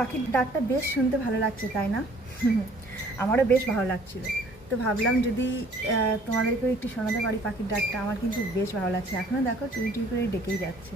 পাখির ডাকটা বেশ শুনতে ভালো লাগছে, তাই না? আমারও বেশ ভালো লাগছিল। তো ভাবলাম যদি তোমাদেরকেও একটু শোনাতে পারি পাখির ডাকটা, আমার কিন্তু বেশ ভালো লাগছে। এখনও দেখো টুই টুই করে ডেকেই যাচ্ছে।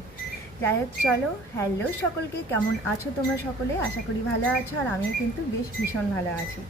যাই হোক, চলো, হ্যালো সকলকে, কেমন আছো তোমরা সকলে? আশা করি ভালো আছো, আর আমিও কিন্তু বেশ ভীষণ ভালো আছি।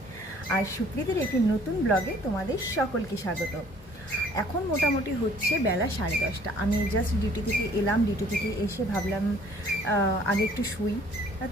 আর সুপ্রীতির একটি নতুন ব্লগে তোমাদের সকলকে স্বাগত এখন মোটামুটি হচ্ছে বেলা সাড়ে দশটা। আমি জাস্ট ডিউটি থেকে এলাম ডিউটি থেকে এসে ভাবলাম আগে একটু শুই।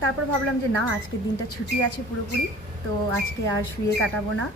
তারপর ভাবলাম যে, না, আজকের দিনটা ছুটি আছে পুরোপুরি, তো আজকে আর শুয়ে কাটাবো না।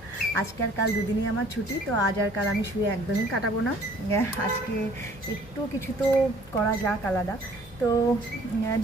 আজকে আর কাল দুদিনই আমার ছুটি, তো আজ আর কাল আমি শুয়ে একদমই কাটাবো না। আজকে একটু কিছু তো করা যাক আলাদা। তো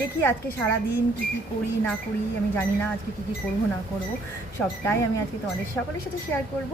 দেখি আজকে সারা দিন কী কী করি, না করি, আমি জানি না আজকে কী কী করব, না করব। সবটাই আমি আজকে তোমাদের সকলের সাথে শেয়ার করব।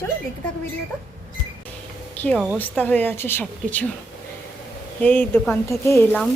চলো দেখতে থাকো ভিডিওটা কি অবস্থা হয়ে আছে সব কিছু এই দোকান থেকে এলাম,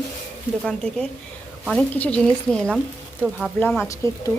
দোকান থেকে অনেক কিছু জিনিস নিয়ে এলাম। তো ভাবলাম আজকে একটু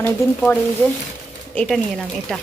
অনেক দিন পর এই যে এটা নিয়ে এলাম, এটা।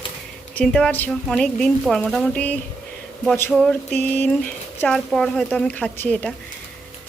চিনতে পারছ? অনেক দিন পর, মোটামুটি বছর তিন, চার পর হয়তো আমি খাচ্ছি এটা।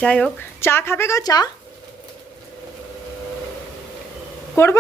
যাই হোক, চা খাবে গো, চা। করব?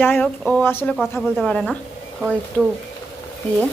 যাই হোক, ও আসলে কথা বলতে পারে না। একটু ইয়ে।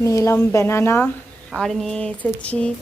নিয়ে এলাম ব্যানানা আর নিয়ে এসেছি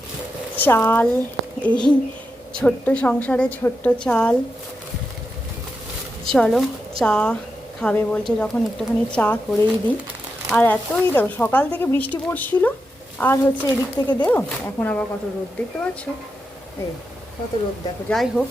চাল। এই ছোট্ট সংসারে ছোট্ট চাল। চলো চা খাবে বলছে, যখন একটুখানি চা করেই দিই। আর এতই দাও, সকাল থেকে বৃষ্টি পড়ছিল, আর হচ্ছে এদিক থেকে দেও, এখন আবার কত রোদ, দেখতে পাচ্ছ? এই, কত রোদ, দেখো, যাই হোক।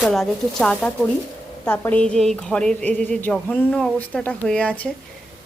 চলো আগে একটু চাটা করি। তারপরে এই যে এই ঘরের, এই যে যে জঘন্য অবস্থাটা হয়ে আছে,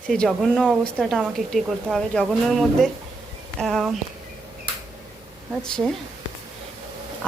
সেই জঘন্য অবস্থাটা আমাকে একটু করতে হবে। জঘন্যর মধ্যে হচ্ছে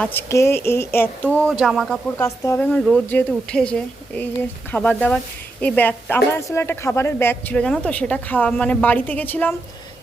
আজকে এই এত জামা কাপড় কাচতে হবে এখন রোদ যেহেতু উঠেছে, এই যে খাবার দাবার, এই ব্যাগ, আমার আসলে একটা খাবারের ব্যাগ ছিল, জানো তো? সেটা খা মানে বাড়িতে গেছিলাম,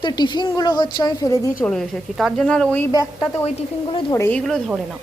তো টিফিনগুলো হচ্ছে আমি ফেলে দিয়ে চলে এসেছি। তার জন্য আর ওই ব্যাগটাতে ওই টিফিনগুলোই ধরে, এইগুলো ধরে না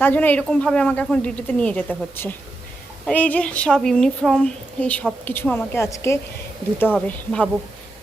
তার জন্য এরকমভাবে আমাকে এখন ডিউটিতে নিয়ে যেতে হচ্ছে। আর এই যে সব ইউনিফর্ম এই সব কিছু আমাকে আজকে ধুতে হবে, ভাবো।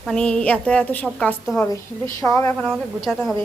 মানে এত এত সব কাচতে হবে, এগুলো সব এখন আমাকে গুছাতে হবে।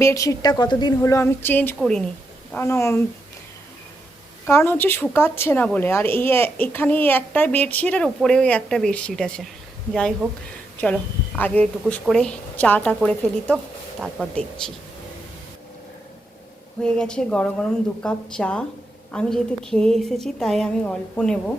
বেডশিটটা কতদিন হলো আমি চেঞ্জ করিনি, কারণ কারণ হচ্ছে শুকাচ্ছে না বলে। আর এই এখানে একটাই বেডশিট আর উপরে ওই একটা বেডশিট আছে। যাই হোক, চলো, আগে টুকুস করে চাটা করে ফেলি তো, তারপর দেখছি। হয়ে গেছে গরম গরম দু কাপ চা। আমি যেহেতু খেয়ে এসেছি, তাই আমি অল্প নেব।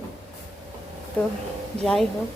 তো যাই হোক।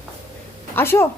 আসো!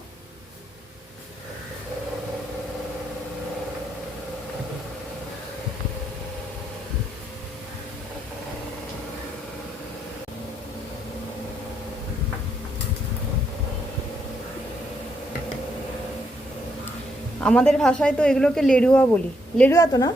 আমাদের ভাষায় তো এগুলোকে লেড়ুয়া বলি। লেড়ুয়া তো না?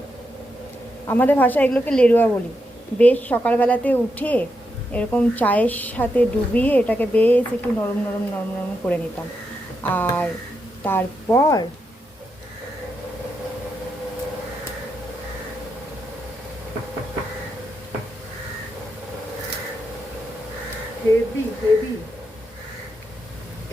আমাদের ভাষায় এগুলোকে লেড়ুয়া বলি। বেশ সকালবেলাতে উঠে এরকম চায়ের সাথে ডুবিয়ে এটাকে বেশ একটু নরম নরম নরম নরম করে নিতাম। আর তারপর হেভি হেভি।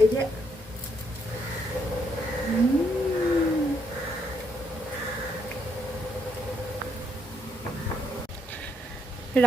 এই যে উম,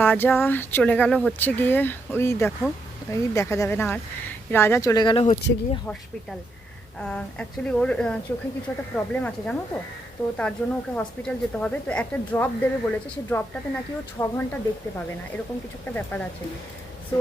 রাজা চলে গেল হচ্ছে গিয়ে, ওই দেখো ওই দেখা যাবে না আর। রাজা চলে গেল হচ্ছে গিয়ে হসপিটাল অ্যাকচুয়ালি ওর চোখে কিছু একটা প্রবলেম আছে, জানো তো? তো তার জন্য ওকে হসপিটাল যেতে হবে। তো একটা ড্রপ দেবে বলেছে সেই ড্রপটাতে নাকি ও ছ ঘণ্টা দেখতে পাবে না। এরকম কিছু একটা ব্যাপার আছে। সো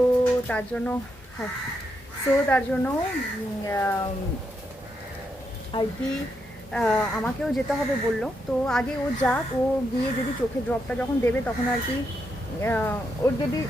তার জন্য হ্যাঁ। সো তার জন্য আর কি আমাকেও যেতে হবে বলল। তো আগে ও যাক, ও গিয়ে যদি চোখে ড্রপটা যখন দেবে, তখন আর কি ওর যদি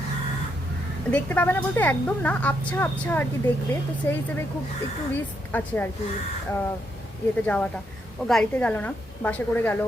দেখতে পাবে না বলতে একদম না, আবছা আবছা আর কি দেখবে। তো সেই হিসেবে খুব একটু রিস্ক আছে আর কি ইয়েতে যাওয়াটা। ও গাড়িতে গেল না, বাসে করে গেল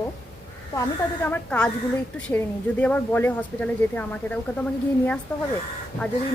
তো আমি তাদেরকে আমার কাজগুলো একটু সেরে নিই। যদি আবার বলে হসপিটালে যেতে আমাকে, তা ওকে তো আমাকে গিয়ে নিয়ে আসতে হবে। আর যদি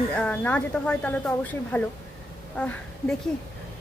না যেতে হয় তাহলে তো অবশ্যই ভালো। দেখি,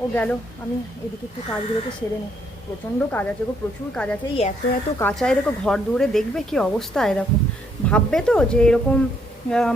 ও গেল, আমি এদিকে একটু কাজগুলোকে সেরে নিই। প্রচণ্ড কাজ আছে গো, প্রচুর কাজ আছে। এই এত এত কাঁচা এরকম ঘর দূরে দেখবে কি অবস্থা এরকম? ভাববে তো যে এরকম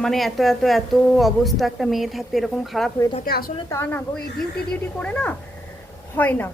মানে এত এত এত অবস্থা, একটা মেয়ে থাকতে এরকম খারাপ হয়ে থাকে। আসলে তা না গো, এই ডিউটি ডিউটি করে না হয় না।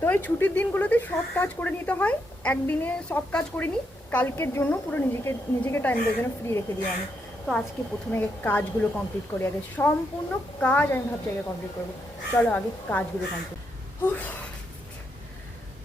তো এই ছুটির দিনগুলোতে সব কাজ করে নিতে হয়। একদিনে সব কাজ করে নিই। কালকের জন্য পুরো নিজেকে নিজেকে টাইম দেওয়ার জন্য ফ্রি রেখে দিই আমি। তো আজকে প্রথমে আগে কাজগুলো কমপ্লিট করি, আগে সম্পূর্ণ কাজ আমি ভাবছি আগে কমপ্লিট করব। চলো আগে কাজগুলো কমপ্লিট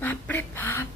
বাপরে বাপ,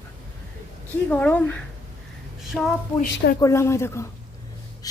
কি গরম। সব পরিষ্কার করলাম হয় দেখো।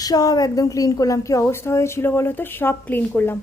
সব একদম ক্লিন করলাম। কি অবস্থা হয়েছিল বলো তো? সব ক্লিন করলাম।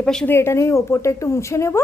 এবার শুধু এটা নিয়ে ওপরটা একটু মুছে নেব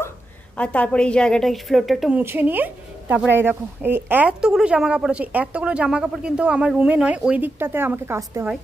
আর তারপরে এই জায়গাটা ফ্লোরটা একটু মুছে নিয়ে তারপরে এই দেখো, এই এতগুলো জামা কাপড় আছে। এতগুলো জামা কাপড় কিন্তু আমার রুমে নয়, ওই দিকটাতে আমাকে কাচতে হয়।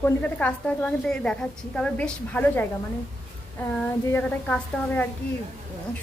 কোন দিকটাতে কাচতে হয় তোমাকে দেখাচ্ছি। তবে বেশ ভালো জায়গা মানে যে জায়গাটায় কাচতে হবে আর কি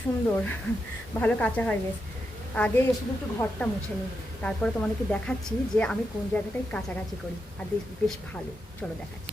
সুন্দর। ভালো কাঁচা হয় বেশ। আগে শুধু একটু ঘরটা মুছে নিই। তারপরে তোমাদেরকে দেখাচ্ছি যে আমি কোন জায়গাটায় কাছাকাছি করি। আর বেশ বেশ ভালো। চলো দেখাচ্ছি।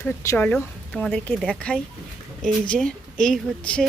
তো চলো তোমাদেরকে দেখাই। এই যে, এই হচ্ছে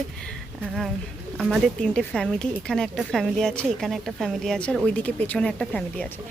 আমাদের তিনটে ফ্যামিলি এখানে একটা ফ্যামিলি আছে, এখানে একটা ফ্যামিলি আছে, আর ওইদিকে পেছনে একটা ফ্যামিলি আছে।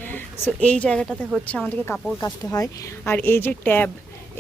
সো এই জায়গাটাতে হচ্ছে আমাদেরকে কাপড় কাচতে হয়। আর এই যে ট্যাব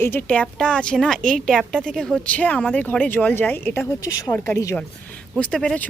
এই যে ট্যাপটা আছে না, এই ট্যাপটা থেকে হচ্ছে আমাদের ঘরে জল যায়, এটা হচ্ছে সরকারি জল, বুঝতে পেরেছ?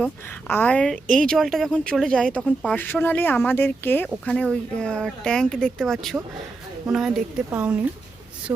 আর এই জলটা যখন চলে যায়, তখন পার্সোনালি আমাদেরকে ওখানে ওই ট্যাঙ্ক দেখতে পাচ্ছ? মনে হয় দেখতে পাওনি। সো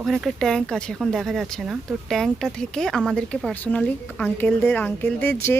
ওখানে একটা ট্যাঙ্ক আছে, এখন দেখা যাচ্ছে না। তো ট্যাঙ্কটা থেকে আমাদেরকে পার্সোনালি আঙ্কেলদের আঙ্কেলদের যে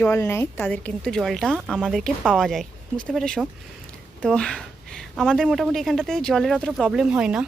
জল নেয়, তাদের কিন্তু জলটা আমাদেরকে পাওয়া যায়, বুঝতে পেরেছ? তো আমাদের মোটামুটি এখানটাতে জলের অতটা প্রবলেম হয় না।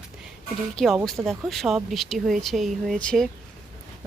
এটা কি অবস্থা দেখো? সব বৃষ্টি হয়েছে, এই হয়েছে।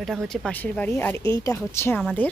ওটা হচ্ছে পাশের বাড়ি আর এইটা হচ্ছে আমাদের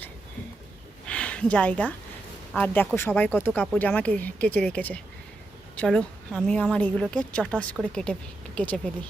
জায়গা। আর দেখো সবাই কত কাপড় জামা কেচে রেখেছে। চলো আমিও আমার এগুলোকে চটাস করে কেটে, কেচে ফেলি।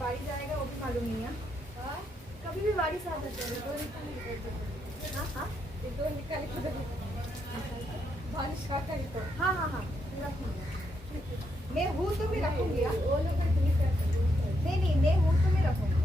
बाड़ी जाएगा वो भी मालूम नहीं है। कभी भी आ जाती है हाँ हाँ? दो निकाल के बारिश का करी तो हाँ हाँ हाँ मैं हूँ तो मैं रखूँगी हाँ। नहीं नहीं मैं हूँ तो मैं रखूँगी।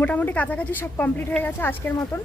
মোটামুটি কাছাকাছি সব কমপ্লিট হয়ে গেছে আজকের মতন।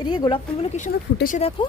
এদিকে গোলাপ ফুলগুলো কি সুন্দর ফুটেছে দেখো।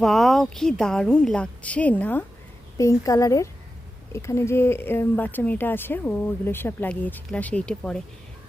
ওয়াও কি দারুণ লাগছে না? পিঙ্ক কালারের এখানে যে বাচ্চা মেয়েটা আছে, ও এগুলো সব লাগিয়েছে ক্লাস এইটে পড়ে।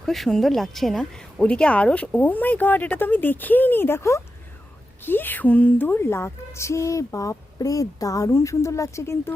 খুব সুন্দর লাগছে না? ওদিকে আরও ও মাই গড এটা তো আমি দেখেই নি, দেখো। কি সুন্দর লাগছে, বাপরে, দারুণ সুন্দর লাগছে কিন্তু।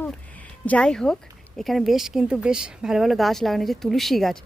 যাই হোক, এখানে বেশ কিন্তু বেশ ভালো ভালো গাছ লাগানো যে তুলসী গাছ।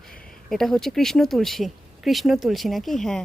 এটা হচ্ছে কৃষ্ণ তুলসী। কৃষ্ণ তুলসী নাকি? হ্যাঁ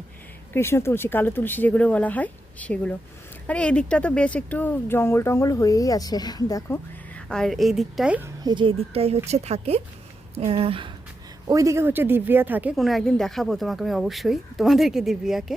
কৃষ্ণ তুলসী, কালো তুলসী যেগুলো বলা হয়, সেগুলো। আর, এই দিকটা তো বেশ একটু জঙ্গল টঙ্গল হয়েই আছে, দেখো। আর এই দিকটায়, এই যে এই দিকটায় হচ্ছে থাকে ওই দিকে হচ্ছে দিব্যা থাকে। কোনো একদিন দেখাবো তোমাকে আমি অবশ্যই, তোমাদেরকে দিব্যাকে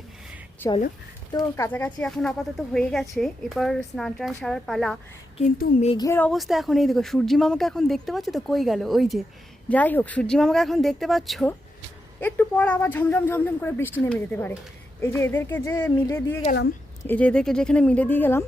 চলো। তো কাছাকাছি এখন আপাতত হয়ে গেছে এবার স্নান টান সারার পালা। কিন্তু মেঘের অবস্থা এখন এই দেখো, সূর্যি মামাকে এখন দেখতে পাচ্ছ তো? কই গেল? ওই যে, যাই হোক, সূর্যি মামাকে এখন দেখতে পাচ্ছ একটু পর আবার ঝমঝম ঝমঝম করে বৃষ্টি নেমে যেতে পারে। এই যে এদেরকে যে মিলে দিয়ে গেলাম, এই যে এদেরকে যেখানে মিলে দিয়ে গেলাম,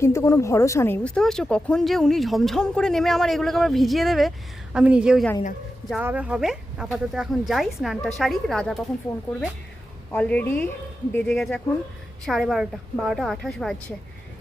কিন্তু কোনো ভরসা নেই, বুঝতে পারছ? কখন যে উনি ঝমঝম করে নেমে আমার এগুলোকে আবার ভিজিয়ে দেবে, আমি নিজেও জানি না। যা হবে হবে। আপাতত এখন যাই, স্নানটা সারি, রাজা কখন ফোন করবে। অলরেডি বেজে গেছে এখন সাড়ে বারোটা বারোটা আঠাশ বাজছে।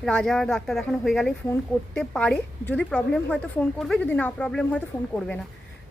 রাজার ডাক্তার দেখানো হয়ে গেলেই ফোন করতে পারে। যদি প্রবলেম হয় তো ফোন করবে, যদি না প্রবলেম হয় তো ফোন করবে না।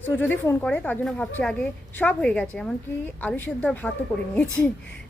সো যদি ফোন করে, তার জন্য ভাবছি আগে সব হয়ে গেছে। এমনকি আলু সেদ্ধ আর ভাতও করে নিয়েছি।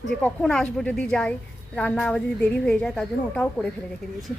যে কখন আসব যদি যাই, রান্না আবার যদি দেরি হয়ে যায়, তার জন্য ওটাও করে ফেলে রেখে দিয়েছি।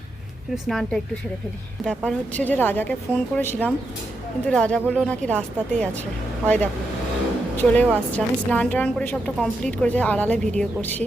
শুধু স্নানটা একটু সেরে ফেলি। ব্যাপার হচ্ছে যে রাজাকে ফোন করেছিলাম, কিন্তু রাজা বলল নাকি রাস্তাতেই আছে। হয় দেখো, চলেও আসছে। আমি স্নান টান করে সবটা কমপ্লিট করে যে আড়ালে ভিডিও করছি।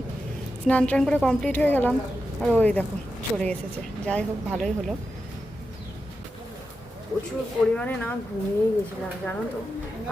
স্নান টান করে কমপ্লিট হয়ে গেলাম। আর ওই দেখো, চলে এসেছে। যাই হোক, ভালোই হলো। প্রচুর পরিমাণে না ঘুমিয়ে গেছিলাম, জানো তো?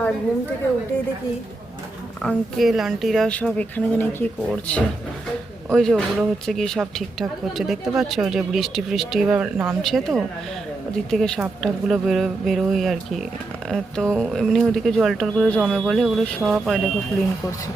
আর ঘুম থেকে উঠেই দেখি আঙ্কেল আন্টিরা সব এখানে জানি কি করছে। ওই যে ওগুলো হচ্ছে কি সব ঠিকঠাক করছে। দেখতে পাচ্ছ? যে বৃষ্টি ফৃষ্টি এবার নামছে তো। ওদিক থেকে সাপ টাপগুলো বেরো, বেরোয় আর কি। তো এমনি ওদিকে জল টলগুলো জমে বলে ওগুলো সব আর দেখো ক্লিন করছে।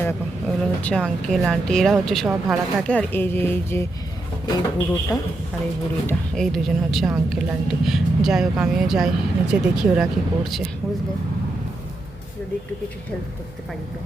এরকম এগুলো হচ্ছে আঙ্কেল আন্টি এরা হচ্ছে সব ভাড়া থাকে। আর এই যে এই যে এই বুড়োটা আর এই বুড়িটা। এই দুজন হচ্ছে আঙ্কেল আন্টি যাই হোক, আমিও যাই, নিচে দেখি ওরা কি করছে, বুঝলে? যদি একটু কিছু হেল্প করতে পারি তো।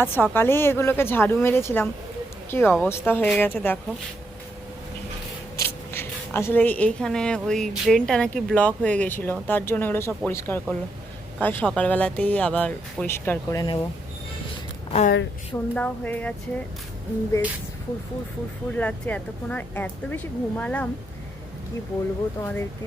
আজ সকালেই এগুলোকে ঝাড়ু মেরেছিলাম। কি অবস্থা হয়ে গেছে দেখো। আসলে এইখানে ওই ড্রেনটা নাকি ব্লক হয়ে গেছিল, তার জন্য ওগুলো সব পরিষ্কার করল। কাল সকালবেলাতেই আবার পরিষ্কার করে নেব। আর সন্ধ্যাও হয়ে গেছে বেশ ফুরফুর ফুরফুর লাগছে এতক্ষণ আর এত বেশি ঘুমালাম, কি বলব তোমাদেরকে?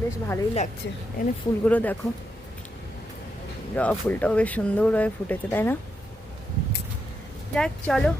বেশ ভালোই লাগছে। এখানে ফুলগুলো দেখো। জবা ফুলটাও বেশ সুন্দরভাবে ফুটেছে, তাই না? যাক, চলো।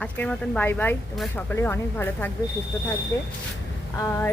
আজকের মতন বাই বাই তোমরা সকলেই অনেক ভালো থাকবে, সুস্থ থাকবে। আর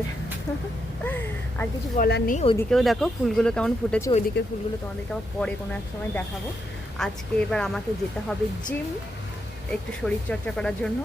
আর কিছু বলার নেই। ওইদিকেও দেখো ফুলগুলো কেমন ফুটেছে, ওইদিকের ফুলগুলো তোমাদেরকে আবার পরে কোনো এক সময় দেখাবো। আজকে এবার আমাকে যেতে হবে জিম একটু শরীর চর্চা করার জন্য।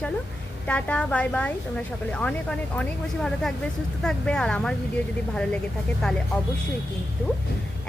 চলো, টাটা, বাই বাই। তোমরা সকলে অনেক অনেক অনেক বেশি ভালো থাকবে, সুস্থ থাকবে। আর আমার ভিডিও যদি ভালো লেগে থাকে, তাহলে অবশ্যই কিন্তু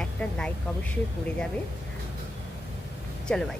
একটা লাইক অবশ্যই করে যাবে। চলো বাই